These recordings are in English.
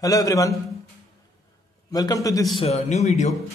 Hello everyone, welcome to this uh, new video.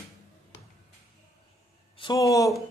So,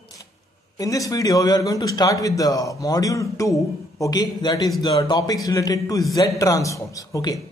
in this video, we are going to start with the module 2, okay, that is the topics related to Z transforms, okay.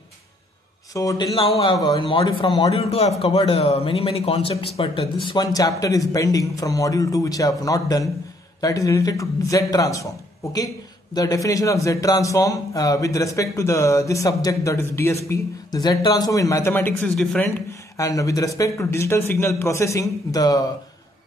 So, till now, I have uh, in module from module 2, I have covered uh, many many concepts, but uh, this one chapter is pending from module 2, which I have not done, that is related to Z transform, okay the definition of Z transform uh, with respect to the this subject that is DSP. The Z transform in mathematics is different, and with respect to digital signal processing, the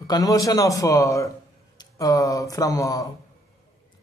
conversion of uh, uh, from uh,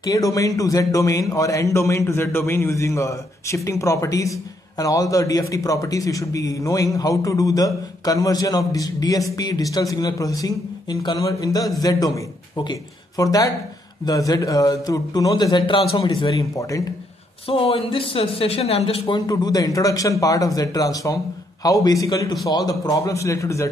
K domain to Z domain or N domain to Z domain using uh, shifting properties and all the DFT properties, you should be knowing how to do the conversion of DSP digital signal processing in convert in the Z domain. Okay, for that the z uh, to, to know the z transform it is very important. So in this uh, session i'm just going to do the introduction part of z transform. How basically to solve the problems related to z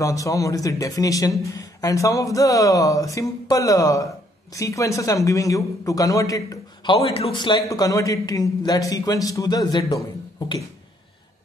transform what is the definition and some of the simple uh, sequences i'm giving you to convert it how it looks like to convert it in that sequence to the z domain. Okay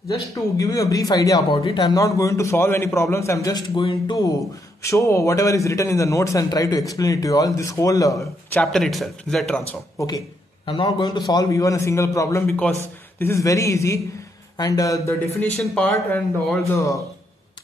just to give you a brief idea about it i'm not going to solve any problems. I'm just going to show whatever is written in the notes and try to explain it to you all this whole uh, chapter itself z transform. Okay. I'm not going to solve even a single problem because this is very easy. And uh, the definition part and all the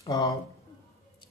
uh,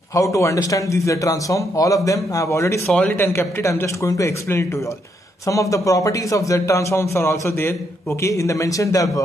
how to understand this z transform all of them i have already solved it and kept it. I'm just going to explain it to you all. Some of the properties of z transforms are also there. Okay. In the mentioned they have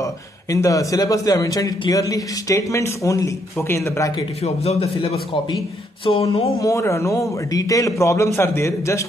in the syllabus they have mentioned it clearly statements only. Okay in the bracket if you observe the syllabus copy. So no more uh, no detailed problems are there. Just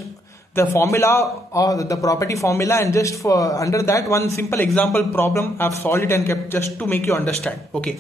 the formula or the property formula and just for under that one simple example problem I've solved it and kept just to make you understand. Okay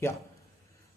yeah.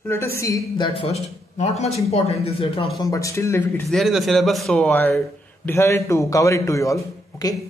Let us see that first. Not much important this transform but still it's there in the syllabus so I decided to cover it to you all. Okay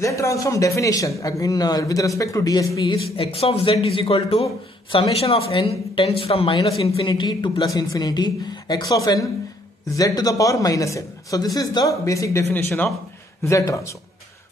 Z transform definition in uh, with respect to DSP is x of z is equal to summation of n tends from minus infinity to plus infinity x of n z to the power minus n. So this is the basic definition of Z transform.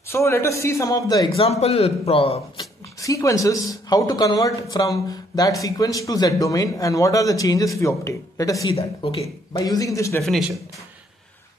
So let us see some of the example sequences how to convert from that sequence to Z domain and what are the changes we obtain. Let us see that okay by using this definition.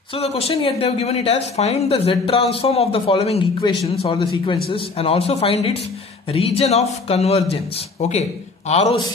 So the question here they have given it as find the Z transform of the following equations or the sequences and also find its region of convergence. Okay, ROC.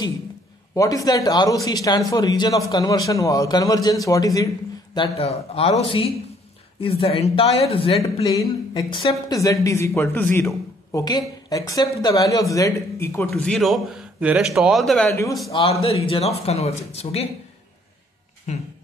What is that ROC stands for region of conversion uh, convergence. What is it? That uh, ROC is the entire Z plane except Z is equal to 0. Okay, except the value of Z equal to 0. The rest all the values are the region of convergence. Okay. Hmm.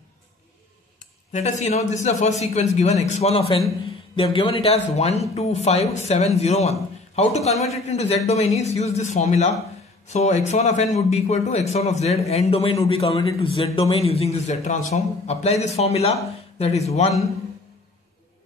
Let us see now this is the first sequence given x1 of n. They have given it as 1, 2, 5, 7, 0, 1. How to convert it into z domain is use this formula. So x1 of n would be equal to x1 of z. n domain would be converted to z domain using this z transform. Apply this formula that is 1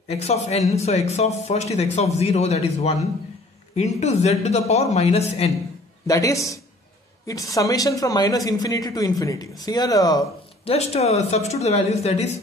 x of n. So x of first is x of 0 that is 1 into z to the power minus n. That is its summation from minus infinity to infinity. So here uh, just uh, substitute the values that is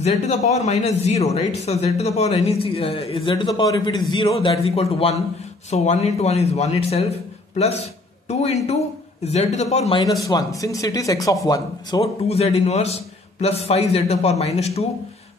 z to the power minus 0 right? So z to the power any uh, z to the power if it is 0 that is equal to 1 so 1 into 1 is 1 itself plus 2 into z to the power minus 1 since it is x of 1 so 2z inverse plus 5z to the power minus 2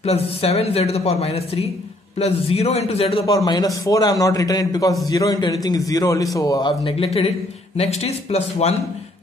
plus 7z to the power minus 3 plus 0 into z to the power minus 4 I have not written it because 0 into anything is 0 only so I have neglected it. Next is plus 1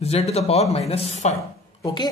z to the power minus 5 okay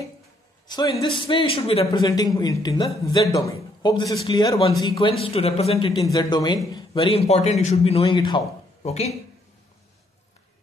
so in this way you should be representing it in the Z domain. Hope this is clear. One sequence to represent it in Z domain. Very important you should be knowing it how. Okay.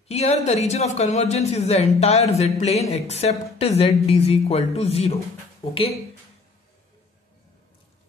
Here the region of convergence is the entire Z plane except Z is equal to 0. Okay.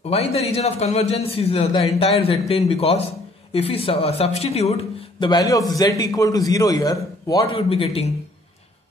Why the region of convergence is uh, the entire Z plane? Because if we uh, substitute the value of Z equal to 0 here, what you would be getting?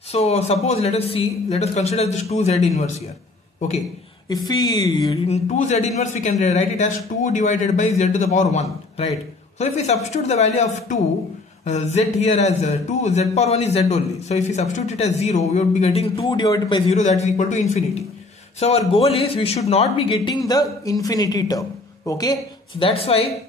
So suppose let us see, let us consider this 2z inverse here. Okay. If we, in 2z inverse we can write it as 2 divided by z to the power 1, right. So if we substitute the value of 2, uh, z here as uh, 2, z power 1 is z only. So if we substitute it as 0, we would be getting 2 divided by 0 that is equal to infinity. So our goal is we should not be getting the infinity term. Okay. So that's why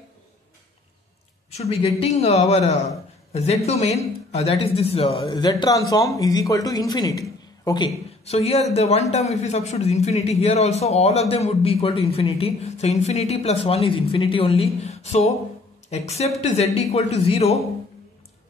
should be getting our uh, z domain that is this uh, z transform is equal to infinity. Okay. So here the one term if we substitute is infinity here also all of them would be equal to infinity. So infinity plus 1 is infinity only. So except z equal to 0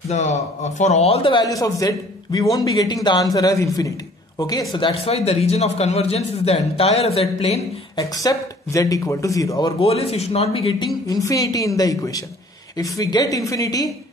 the uh, for all the values of z we won't be getting the answer as infinity. Okay. So that's why the region of convergence is the entire z plane except z equal to 0 our goal is you should not be getting infinity in the equation. If we get infinity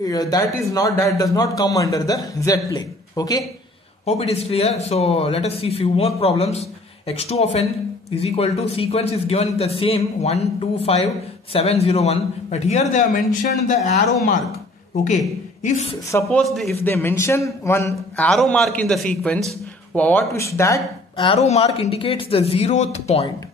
uh, that is not that does not come under the z plane. Okay? Hope it is clear. So let us see few more problems. X2 of n is equal to sequence is given the same 1 2 5 7 0 1 but here they have mentioned the arrow mark. Okay? If suppose if they mention one arrow mark in the sequence what which that arrow mark indicates the zeroth point.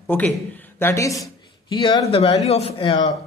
Okay? That is here the value of uh,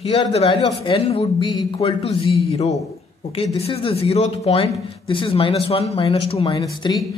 here the value of n would be equal to 0 okay this is the zeroth point. This is minus 1 minus 2 minus 3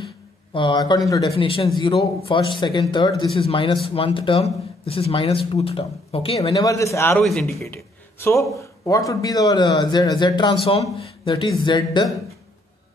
uh, according to the definition 0 first second third. This is minus 1th term. This is minus 2th term. Okay whenever this arrow is indicated. So what would be the uh, z, z transform? That is z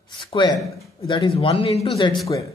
square. That is 1 into z square.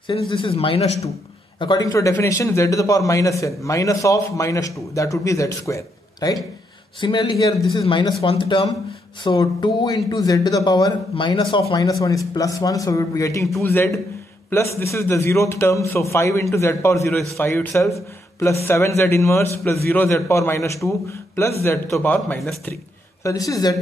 Since this is minus 2 according to definition z to the power minus n. Minus of minus 2 that would be z square. Right similarly here this is minus 1th term. So 2 into z to the power minus of minus 1 is plus 1 so we will be getting 2z plus this is the zeroth term. So 5 into z power 0 is 5 itself. Plus 7z inverse plus 0 z power minus 2 plus z to the power minus 3 so this is z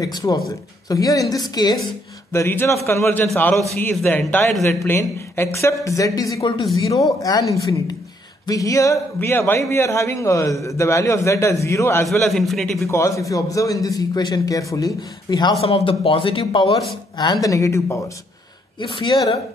x2 of z. So here in this case the region of convergence ROC is the entire z plane except z is equal to 0 and infinity we here we are why we are having uh, the value of z as 0 as well as infinity? Because if you observe in this equation carefully we have some of the positive powers and the negative powers. If here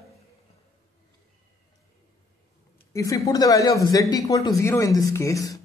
if we put the value of z equal to 0 in this case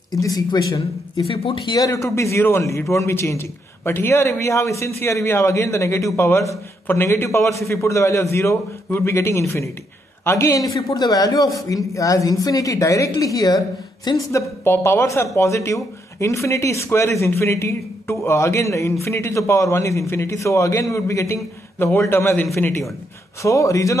in this equation if we put here it would be 0 only. It won't be changing. But here we have since here we have again the negative powers for negative powers if we put the value of 0 we would be getting infinity Again, if you put the value of in, as infinity directly here, since the powers are positive, infinity square is infinity to uh, again infinity to power 1 is infinity. So again we would be getting the whole term as infinity only. So region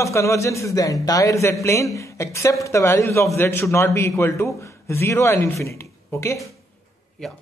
of convergence is the entire z plane except the values of z should not be equal to 0 and infinity. Okay. Yeah.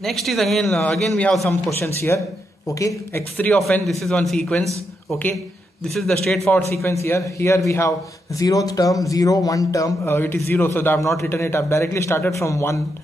Next is again uh, again we have some questions here. Okay. x3 of n this is one sequence. Okay this is the straightforward sequence here. Here we have zeroth term zero one term. Uh, it is zero so i've not written it. I've directly started from 1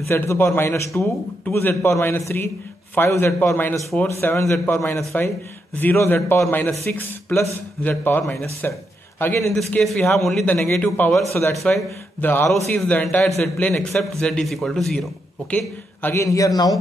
z to the power minus 2 2 z power minus 3 5 z power minus 4 7 z power minus 5 0 z power minus 6 plus z power minus 7 again in this case we have only the negative power so that's why the ROC is the entire z plane except z is equal to 0 okay? Again here now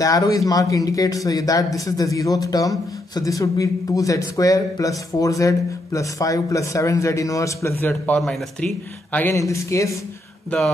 the arrow is marked indicates that this is the zeroth term. So this would be 2z square plus 4z plus 5 plus 7z inverse plus z power minus 3 again in this case the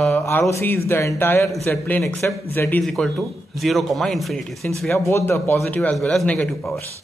ROC is the entire z plane except z is equal to 0 comma infinity since we have both the positive as well as negative powers.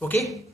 Okay?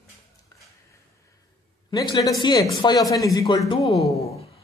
Next let us see x phi of n is equal to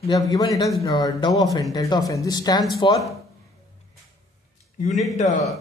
we have given it as uh, dou of n delta of n. This stands for unit uh,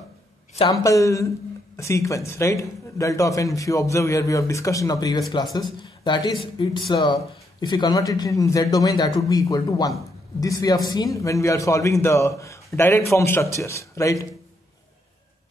sample sequence, right? Delta of n, if you observe here, we have discussed in our previous classes. That is, it's uh, if you convert it in z domain, that would be equal to 1. This we have seen when we are solving the direct form structures, right?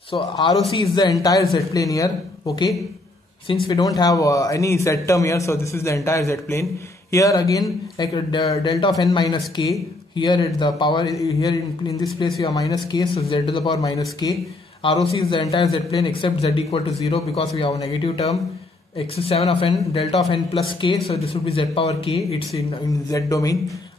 So ROC is the entire z plane here, okay? Since we don't have uh, any z term here, so this is the entire z plane. Here again, like uh, delta of n minus k, here it's the power, here in, in this place you have minus k, so z to the power minus k ROC is the entire z plane except z equal to 0 because we have a negative term. X7 of n delta of n plus k so this would be z power k. It's in, in z domain.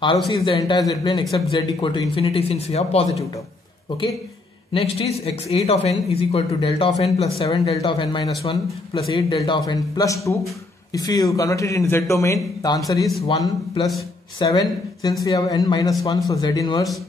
ROC is the entire z plane except z equal to infinity since we have positive term. Okay? Next is x8 of n is equal to delta of n plus 7 delta of n minus 1 plus 8 delta of n plus 2 if you convert it in z domain the answer is 1 plus 7 since we have n minus 1 so z inverse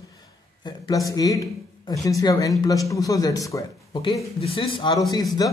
eh, plus 8 uh, since we have n plus 2 so z square okay this is ROC is the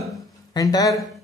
entire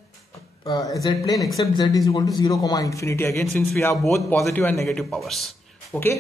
uh, z plane except z is equal to 0 comma infinity again since we have both positive and negative powers okay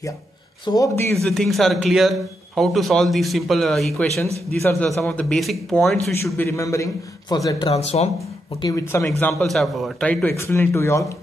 yeah so hope these things are clear how to solve these simple uh, equations. These are the, some of the basic points you should be remembering for Z transform. Okay, with some examples I've uh, tried to explain it to you all.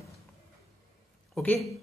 Okay.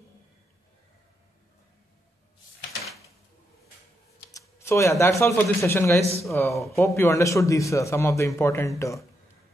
So yeah, that's all for this session, guys. Uh, hope you understood these uh, some of the important uh,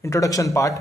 introduction part.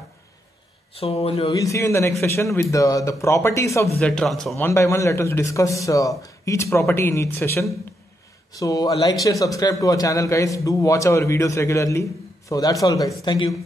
So we'll see you in the next session with the the properties of Z transform. One by one, let us discuss uh, each property in each session. So like, share, subscribe to our channel, guys. Do watch our videos regularly. So that's all, guys. Thank you.